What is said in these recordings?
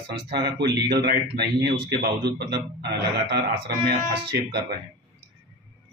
संस्था का कोई लीगल राइट नहीं है, उसके बावजूद मतलब लगातार आश्रम में हस्तक्षेप कर रहे हैं।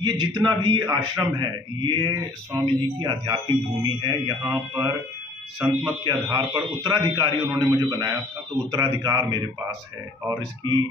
ये जितना भी आश्रम है, ये स्वामी जी की आध्यात्मिक भूमि है। यहाँ पर संत मत के आधार पर उत्तराधिकारी उन्होंने मुझे बनाया था तो उत्तराधिकार मेरे पास है। और इसकी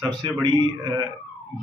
सबसे बड़ी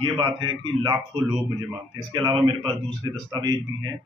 ये बात है कि लाखों लोग मुझे मानते हैं। इसके अलावा मेरे पास दूसरे दस्तावेज़ भी हैं,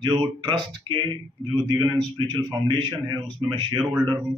जो ट्रस्ट के, जो दिव्यानंद स्पिरिचुअल फाउंडेशन है, उसमें मैं शेयर होल्डर हूँ।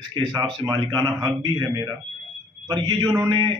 इसके हिसाब से मालिकाना हक भी है मेरा। पर ये जो उन्होंने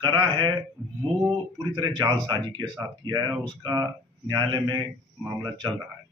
करा है वो पूरी तरह जालसाजी के साथ किया है और उसका न्यायालय में मामला चल रहा है।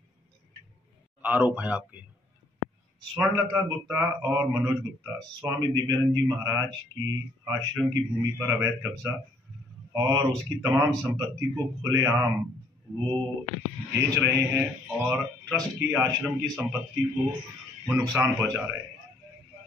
आरोप है आपके? स्वर्णलता गुप्ता और मनोज गुप्ता स्वामी दिव्यानंद जी महाराज की आश्रम की भूमि पर अवैध कब्जा और उसकी तमाम संपत्ति को खुलेआम वो बेच रहे हैं और ट्रस्ट की आश्रम की संपत्ति को वो नुकसान पहुँचा रहे हैं।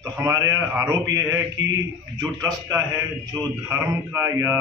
तो हमारे आरोप ये है कि जो ट्रस्ट का है, जो धर्म का या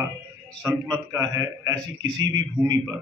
संत मत का है, ऐसी किसी भी भूमि पर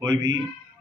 कोई भी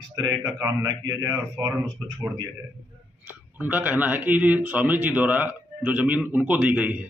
इस तरह का काम ना किया जाए और फ़ौरन उसको छोड़ दिया जाए। उनका कहना है कि स्वामी जी द्वारा जो ज़मीन उनको दी गई है,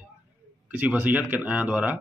किसी वसीयत के द्वारा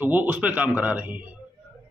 तो वो उस पर काम करा रही है।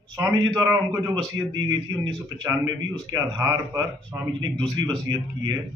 स्वामी जी द्वारा उनको जो वसीयत दी गई थी उन्नीस में भी उसके आधार पर स्वामी जी ने एक दूसरी वसीयत की है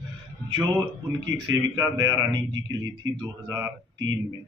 जो उनकी एक सेविका दया रानी जी की ली थी 2003 में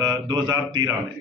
आ, 2013 में।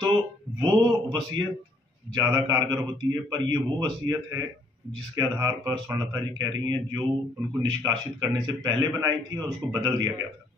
तो वो वसीयत ज़्यादा कारगर होती है पर ये वो वसीयत है जिसके आधार पर स्वर्णता जी कह रही हैं जो उनको निष्कासित करने से पहले बनाई थी और उसको बदल दिया गया था।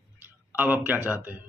अब आप क्या चाहते हैं?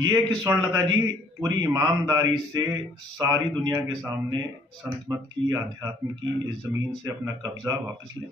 ये कि स्वर्णलता जी? पूरी ईमानदारी से सारी दुनिया के सामने संतमत की, आध्यात्म की इस ज़मीन से अपना कब्ज़ा वापस लें।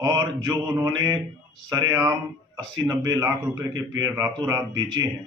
और जो उन्होंने सरेआम अस्सी नब्बे लाख रुपए के पेड़ रातों रात बेचे हैं,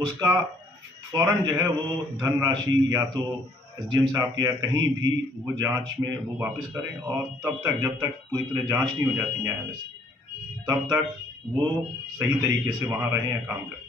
उसका फ़ौरन जो है वो धनराशि या तो एस डी एम साहब के या कहीं भी वो जाँच में वो वापस करें और तब तक, जब तक पूरी तरह जाँच नहीं हो जाती न्यायालय से, तब तक वो सही तरीके से वहाँ रहें या काम करें।